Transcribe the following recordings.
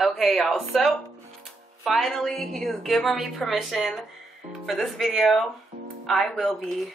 Okay, y'all. So finally, he he's given me permission for this video. I will be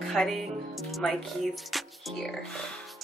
cutting my Mikee's hair.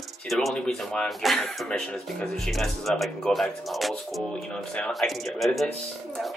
See, the only reason why I'm giving her permission is because if she messes up, I can go back to my old school. You know what I'm saying? I can get rid of this. No.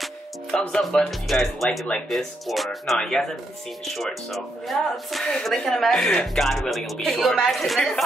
Thumbs up button if you guys like it like this, or no, you guys haven't seen the short, so Yeah, it's okay, but they can imagine it. God willing, it'll be Can short. you imagine this?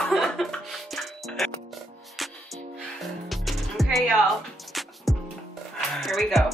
okay, y'all. Here we go.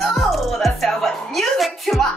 Oh, that sounds like music to my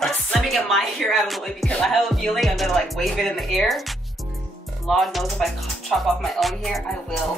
ears. Let me get my hair out of the way because I have a feeling I'm gonna like wave it in the air. Lord knows if I chop off my own hair, I will.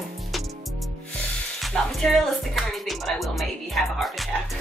Not materialistic or anything, but I will maybe have a heart attack.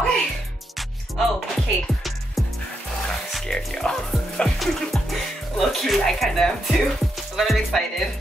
Okay. Oh, cape. I'm scared, y'all. Low key, I kinda am too. But I'm excited.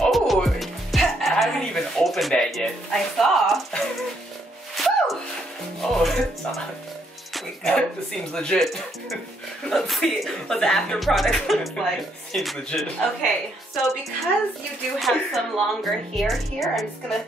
oh, I haven't even opened that yet. I saw. Oh, it's not. this seems legit. Let's see what the after product looks like. seems legit. Okay, so because you do have some longer hair here, I'm just gonna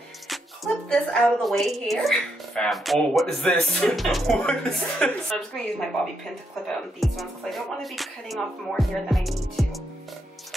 clip this out of the way here. Fam. Oh, what is this? what is this? I'm just gonna use my bobby pin to clip out these ones because I don't want to be cutting off more hair than I need to.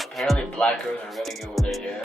Apparently, black girls are really good with their hair.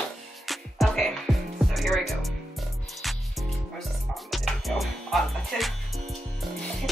Okay, so here we go. Where's this on? There we go. On button.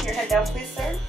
Your head down, please, sir.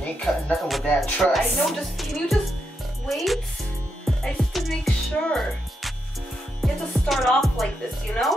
You ain't cutting nothing with that I know, just can you just wait? I just to make sure. You have to start off like this, you know?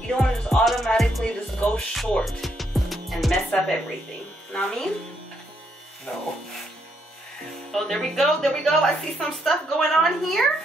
You don't want to just automatically just go short and mess up everything. Know what I mean? No. Oh, there we go, there we go. I see some stuff going on here.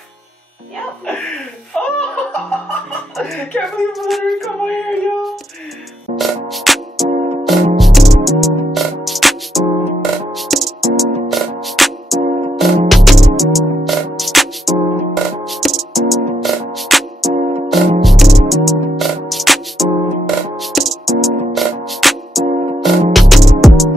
Yep. Oh! I can't believe I'm letting her my hair, y'all.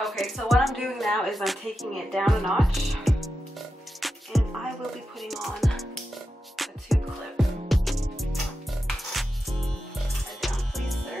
Okay, so what I'm doing now is I'm taking it down a notch. Putting on a tube clip. Head down, please, sir.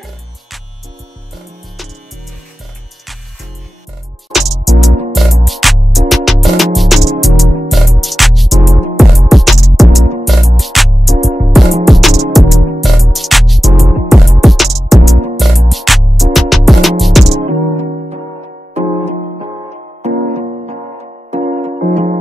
Okay.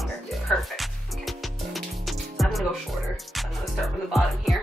Longer. Yeah. Perfect. Okay. So I'm gonna go shorter. So I'm gonna start from the bottom here.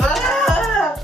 Ah!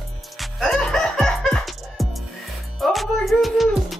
oh my goodness!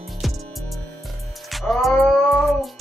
Oh!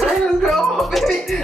Let us go, baby!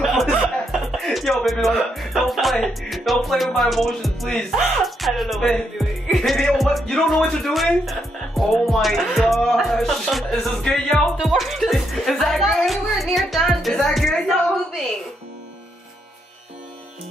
what is that? Yo, baby, don't, don't play. Don't play with my emotions, please. I don't know what I'm doing. Baby, what? You don't know what you're doing? Oh my gosh. Is this good, yo? Don't worry. Is, is that not good? anywhere near done. Is that good, yo? moving.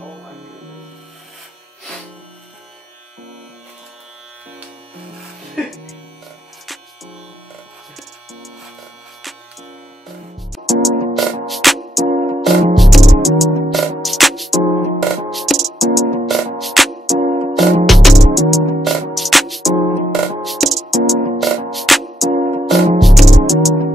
Oh my goodness.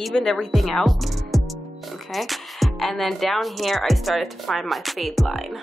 Evened everything out. Okay. And then down here I started to find my fade line.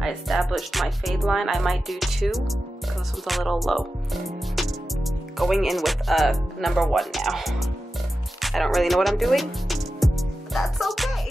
I established my fade line. I might do two because this one's a little low. Going in with a number one now. I don't really know what I'm doing. But that's okay.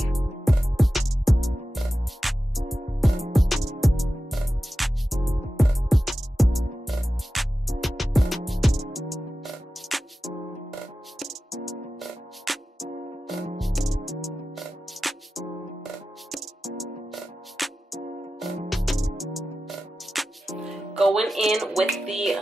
Going in with the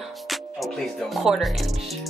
Oh, please don't. quarter inch.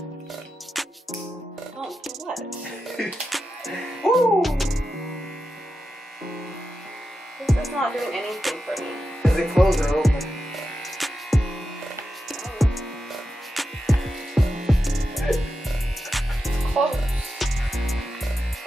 Don't do what? Woo! This is not doing anything for me. Is it closed or open? It's close.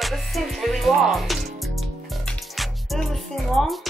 But this seems really long. Does this seem long?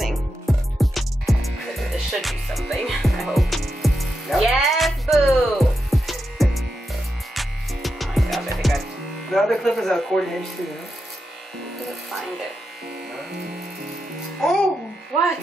Confusing. This should do something, I hope. Yep. Yes, boo! Oh my gosh, I think I The other clip is a quarter inch too, you know? couldn't find it. Oh! What?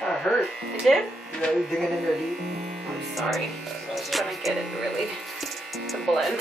That hurt. It did? You know, you're digging in there deep. I'm sorry. I was trying to get it really to blend.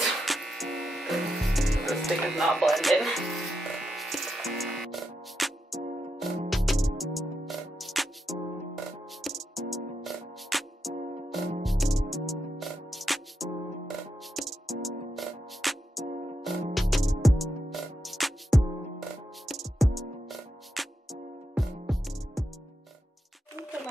This thing is not blending.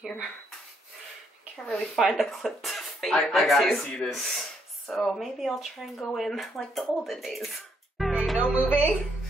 Here. I can't really find a clip to fade I, the I gotta see this. So maybe I'll try and go in like the olden days. Okay, no moving.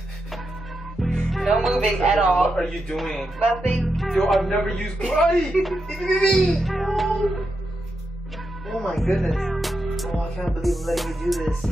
No moving at all. What all. are you doing? Nothing. Yo, I've never used. Ay! oh. oh my goodness. Oh, I can't believe I'm letting you do this.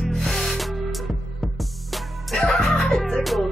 it tickles.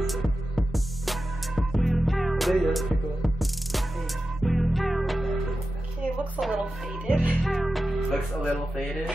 Looks a little faded.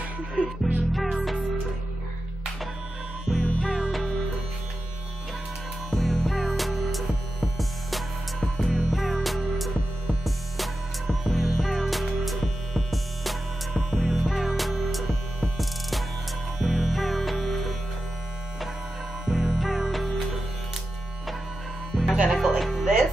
I'm gonna go like this.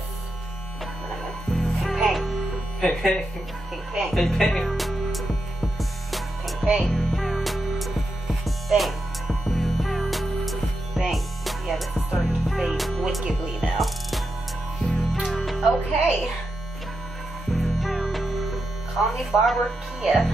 And I'm gonna ping Hey, hey, ping ping hey, ping hey. ping ping bang bang. Yeah, this is starting to fade wickedly now. Okay. Call me Barbara Kiah.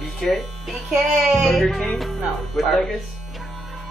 BK? BK. Burger King? No. With Bar- nuggets?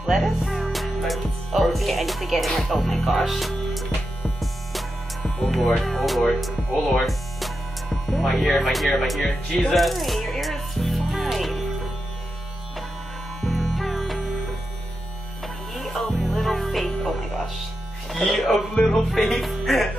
Lettuce? Nuggets? Oh, okay. I need to get in. Like, oh my gosh. Oh lord, oh lord, oh lord. My ear, my ear, my ear. Jesus. Don't your ear Ye of little faith.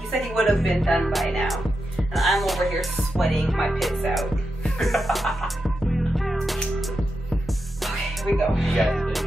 He said he would have been done by now. And I'm over here sweating my pits out. Okay, here we go. you got it.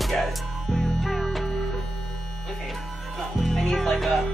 You got it. Okay. Oh, I need like a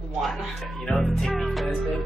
one. You know the technique for this, babe?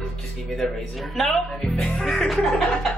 Just, just give me the razor. No.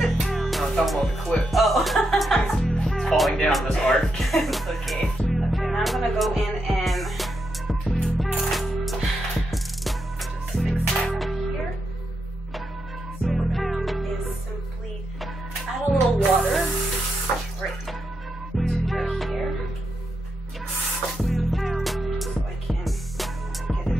No, I'm talking about the clip. Oh. It's falling down, this arc. okay.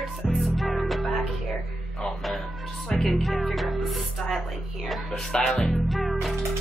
Water here, just added some water in the back here, Oh man, just so I can kind of figure out the styling here. the styling.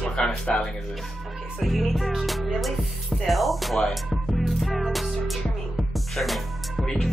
What kind of styling is this? Okay, so you need to keep really still. Why? I'm gonna start trimming. Trimming. What are you?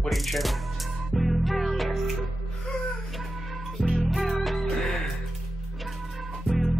What are you trimming?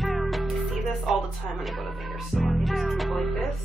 I see this all the time when I go to the hair salon. They just go like this.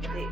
They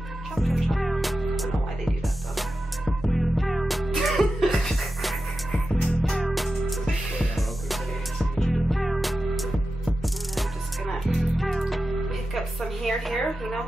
some hair here, you know?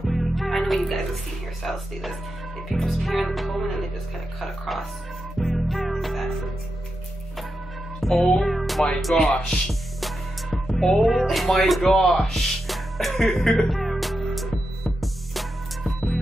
I know you guys have seen hairstylists do this. They pick up some hair in the comb and then they just kind of cut across. Like. Oh my gosh. Oh my gosh.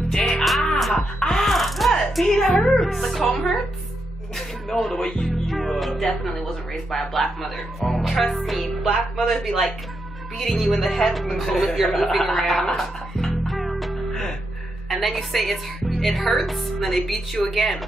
Dang, ah, ah, What? Hey, that hurts. The comb hurts? no, the way you, you, uh. Definitely wasn't raised by a black mother. Oh my Trust me, black mothers be like beating you in the head with the comb if you're moving around. And then you say it's it hurts, and then they beat you again.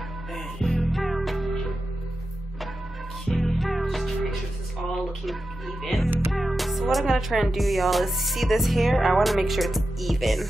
Just to make sure this is all looking even. So what I'm gonna try and do, y'all, is see this here. I want to make sure it's even.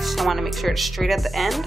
So I want to make sure it's straight at the end.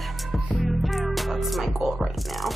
That's my goal right now.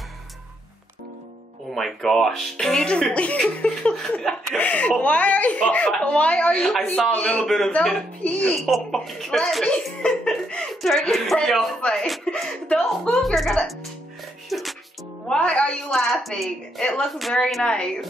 Oh my gosh. Can you just leave? Oh why are you? God. Why are you? I saw a little bit of Don't it. peek. Oh my goodness. Let me turn your head Yo. this way. Don't move. You're gonna. Why are you laughing? It looks very nice.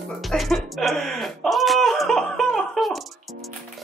oh.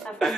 okay,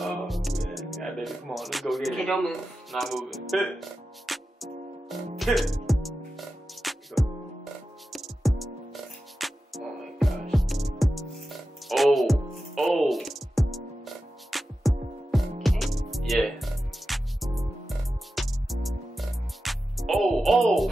oh man. Yeah, baby, come on, let's go get it. don't move. Not moving.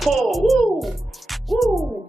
Oh, oh, woo, woo.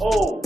Oh,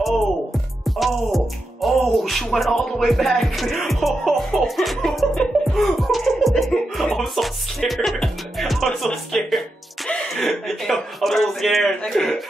oh, oh, oh, she went all the way back. Oh, I'm so scared. I'm so scared. Yo, I'm so scared. Okay.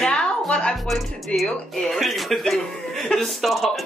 Now what I'm going to do What are you is. gonna do? Just stop.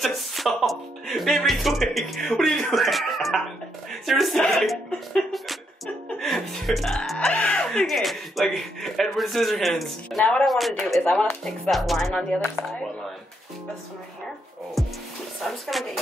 Just stop. Babe, what are you doing? What are you doing? Seriously. okay. Like Edward Scissorhands. Now what I want to do is I want to fix that line on the other side. What line? This one right here. Oh. So I'm just gonna get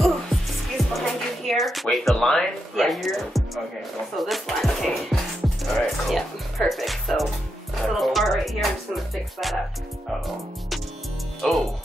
you. Ooh, squeeze behind you here. Wait, the line Yeah. right here? Okay, cool. So this line, okay. Alright, cool. Yeah, perfect. So this Alright, little cool. part right here, I'm just gonna fix that up. Uh-oh. Oh.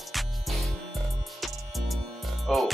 Oh.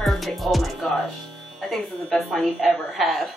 Perfect. Oh my gosh. I think this is the best line you've ever had.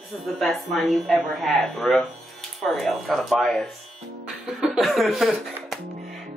This is the best line you've ever had. For real? For real. Kind of biased.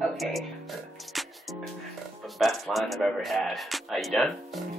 okay. the best line I've ever had. Are you done?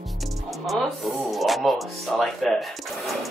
Almost. Ooh, almost. I like that.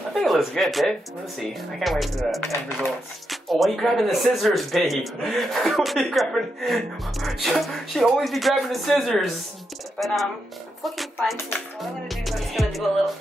I think it looks good, babe. Let's see. I can't wait for the end results. Oh, why are you grabbing the scissors, babe? why are you grabbing? She, she always be grabbing the scissors. But um, it's looking fine. So what I'm gonna do is I'm just gonna do a little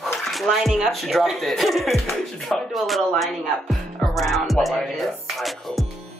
lining up. She here. dropped it. she dropped. I'm gonna do a little lining up around What edges. Cool.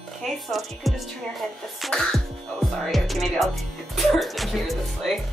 Okay, so if you could just turn your head this way. Oh, sorry. Okay, maybe I'll turn it here this way.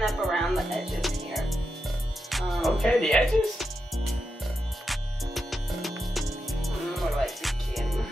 Line up around the edges here. Um, Okay, the edges? mm, Where do I begin?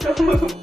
Don't move.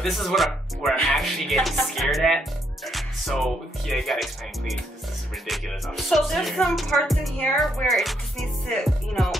Okay, Okay, y'all. no, this is what I'm where I'm actually getting scared at. So yeah, you gotta explain, please. This is ridiculous. I'm So so there's some parts in here where it just needs to, you know,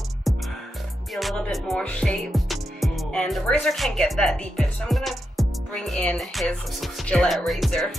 be a little bit more shaped. Ooh. And the razor can't get that deep in, so I'm gonna bring in his so. Gillette razor.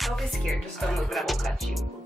Don't be scared, just don't move it, I will cut you.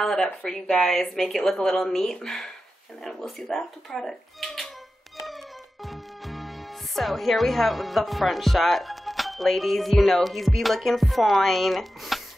Style it up for you guys, make it look a little neat, and then we'll see the after product. So here we have the front shot. Ladies, you know he's be looking fine.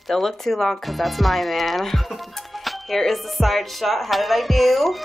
Don't look too long because that's my man. Here is the side shot. How did I do?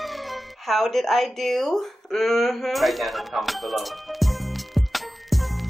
How did I do? Mm-hmm. Write down in the comments below.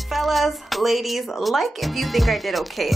Fellas, ladies, like if you think I did okay.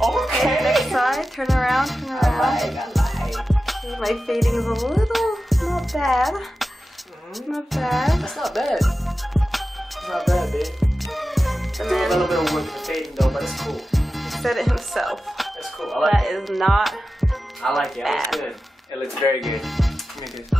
Oh, Okay, next side. Turn around, turn around. I like. Okay, my fading is a little not bad. Not bad. That's not bad. That's not bad, babe. And A little bit of work for fading though, but it's cool. he said it himself. That's cool. I like That it. is not I like it. It looks good. It looks very good. Give me this.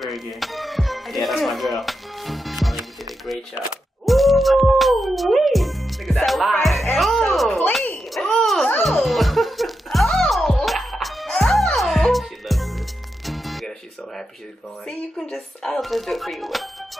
Very good. I Yeah, that's good. my girl. I think you did a great job. Ooh, wee. Look at that so line. Oh. Oh. Oh. Oh. she loves it. Look at her. She's so happy she's going. See, you can just, I'll just do it for you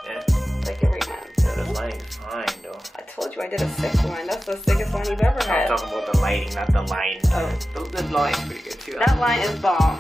Yeah. like every month. Yeah, the lighting is fine though. I told you I did a sick one. That's the sickest one you've ever had. I'm talking about the lighting, not the line. Oh. The, the line's pretty good too. That line is bomb.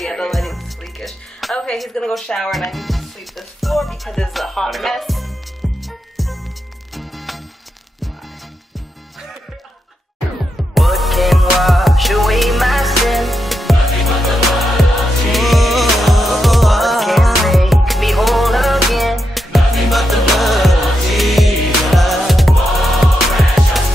Yeah, the lighting's sleekish. Okay, he's gonna go shower and I need to sweep this floor because it's a hot Wanna go? mess. situation.